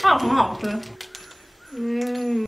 它很好吃。嗯。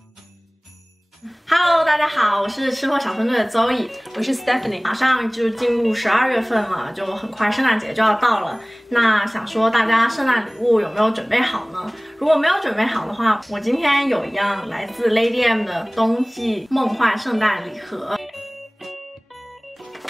Hello，大家好，我是吃货小分队的周易，我是 Stephanie。马上就进入十二月份了，就很快圣诞节就要到了。那想说大家圣诞礼物有没有准备好呢？如果没有准备好的话，我今天有一样来自 Lady M 的冬季梦幻圣诞礼盒，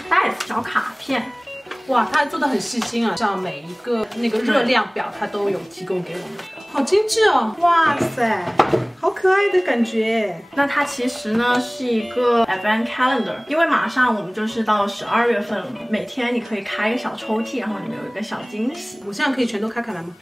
袋子小卡片。哇，它还做的很细心啊，像每一个那个热量表，它都有提供给我们，好精致哦！哇塞，好可爱的感觉。那它其实呢是一个 Advent Calendar，因为马上我们就是到十二月份了，每天你可以开一个小抽屉，然后里面有一个小惊喜。我现在可以全都开开来吗？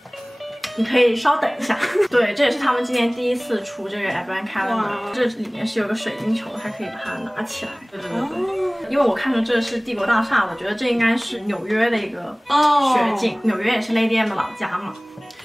你可以稍等一下。对，这也是他们今年第一次出这个 Advent Calendar，这里面是有个水晶球，还可以把它拿起来。对对对对。因为我看着这是帝国大厦，我觉得这应该是纽约的一个雪景。纽约也是 Lady M 的老家嘛。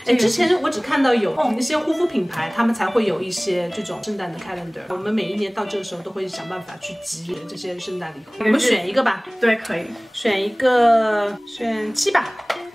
哎，之前我只看到有那些护肤品牌，他们才会有一些这种圣诞的 calendar。我们每一年到这个时候都会想办法去集这些圣诞礼盒。我们选一个吧。对，可以选一个，选七吧。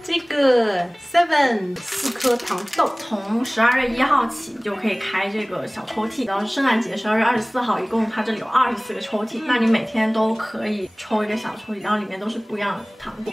这个 seven 四颗糖豆，从十二月一号起就可以开这个小抽屉，然后圣诞节十二月二十四号，一共它这里有二十四个抽屉，那你每天都可以抽一个小抽屉，然后里面都是不一样的糖果。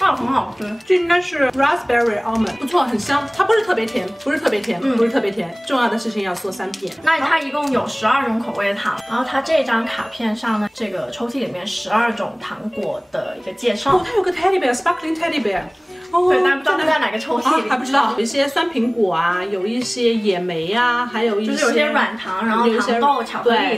它很好吃，这应该是 raspberry almond，不错，很香。它不是特别甜，不是特别甜，嗯不是特别甜。重要的事情要说三遍。那它一共有十二种口味的糖，然后它这张卡片上呢，这个抽屉里面十二种糖果的一个介绍。哦，它有个 teddy bear，sparkling teddy bear。哦，对，但不知道在哪个抽屉里，还不知道。有一些酸苹果啊，有一些野莓啊，还有一些就是有些软糖，然后糖豆、巧克力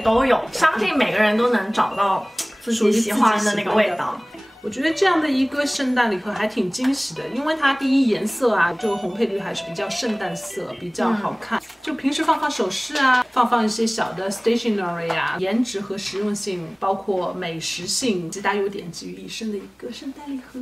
都有。相信每个人都能找到自己喜欢的那个味道。我觉得这样的一个圣诞礼盒还挺惊喜的，因为它第一颜色啊，就红配绿还是比较圣诞色，比较好看。就平时放放首饰啊，放放一些小的 stationery 啊，颜值和实用性，包括美食性，几大优点集于一身的一个圣诞礼盒。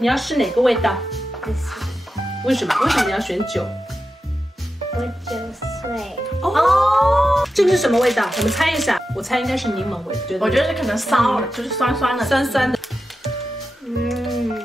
你要试哪个味道？为什么？为什么你要选酒？我九岁。哦，这个是什么味道？我们猜一下。我猜应该是柠檬味，觉得我觉得是可能骚，就是酸酸的，酸酸的。嗯，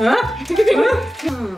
嗯，嗯，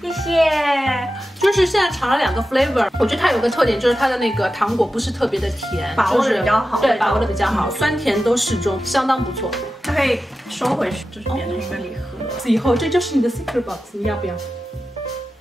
谢谢。就是现在尝了两个 flavor，我觉得它有个特点，就是它的那个糖果不是特别的甜，把握的比较好，对，把握的比较好，酸甜都适中，相当不错。它可以收回去，就是变成一个礼盒。以后这就是你的 secret box，你要不要？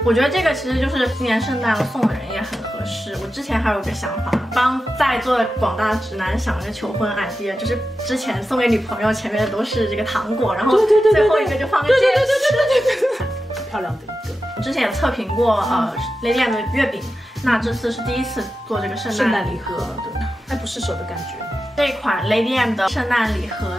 我觉得这个其实就是今年圣诞送人也很合适。我之前还有个想法，帮在座的广大直男想一个求婚 idea，就是之前送给女朋友前面的都是这个糖果，然后最后一个就放个戒指，对对对对对对，漂亮的一个。我之前也测评过呃 Lady M 的月饼，那这次是第一次做这个圣诞礼盒，对，爱不释手的感觉。这款 Lady M 的圣诞礼盒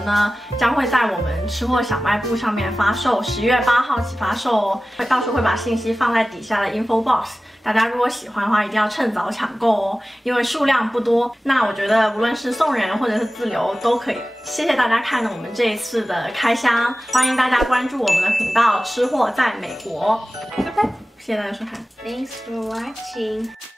呢，将会在我们吃货小卖部上面发售，十月八号起发售哦。会到时候会把信息放在底下的 info box，大家如果喜欢的话，一定要趁早抢购哦，因为数量不多。那我觉得无论是送人或者是自留都可以。谢谢大家看了我们这一次的开箱，欢迎大家关注我们的频道“吃货在美国”。拜拜，谢谢大家收看。Thanks for watching.